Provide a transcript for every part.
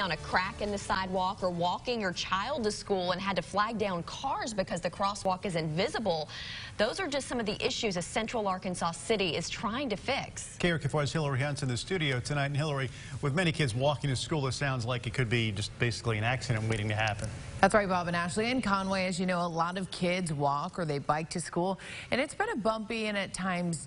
on a crack in the sidewalk or walking your child to school and had to flag down cars because the crosswalk is invisible. Those are just some of the issues a central Arkansas city is trying to fix. KARK 4's Hillary Hunt's in the studio tonight. And Hillary, with many kids walking to school, it sounds like it could be just basically an accident waiting to happen. That's right, Bob and Ashley. In Conway, as you know, a lot of kids walk or they bike to school, and it's been a bumpy and at times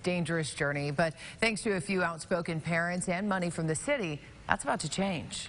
dangerous journey. But thanks to a few outspoken parents and money from the city, that's about to change.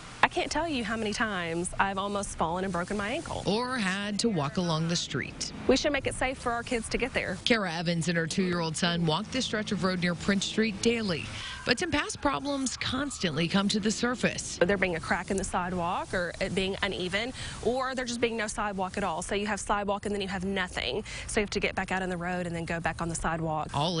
I can't tell you how many times I've almost fallen and broken my ankle. Or had to walk along the street. We should make it safe for our kids to get there. Kara Evans and her two year old son walk this stretch of road near Prince Street daily. But some past problems constantly come to the surface. There being a crack in the sidewalk or it being uneven, or there just being no sidewalk at all. So you have sidewalk and then you have nothing. So you have to get back out on the road and then go back on the sidewalk. All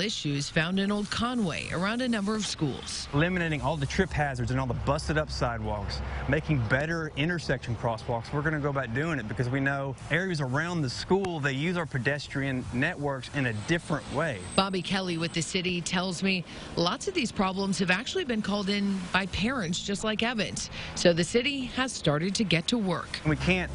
issues found in Old Conway around a number of schools. Eliminating all the trip hazards and all the busted up sidewalks, making better intersection crosswalks. We're going to go about doing it because we know areas around the school, they use our pedestrian networks in a different way. Bobby Kelly with the city tells me lots of these problems have actually been called in by parents just like Evans. So the city has started to get to work. We can't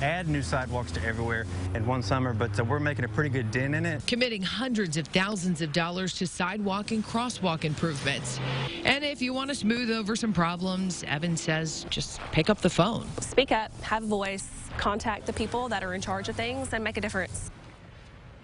add new sidewalks to everywhere in one summer, but uh, we're making a pretty good dent in it. Committing hundreds of thousands of dollars to sidewalk and crosswalk improvements. And if you want to smooth over some problems, Evans says just pick up the phone. Speak up, have a voice, contact the people that are in charge of things, and make a difference.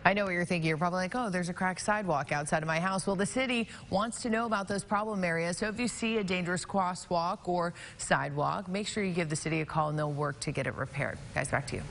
I know what you're thinking. You're probably like, oh, there's a cracked sidewalk outside of my house. Well, the city wants to know about those problem areas. So if you see a dangerous crosswalk or sidewalk, make sure you give the city a call and they'll work to get it repaired. Guys, back to you.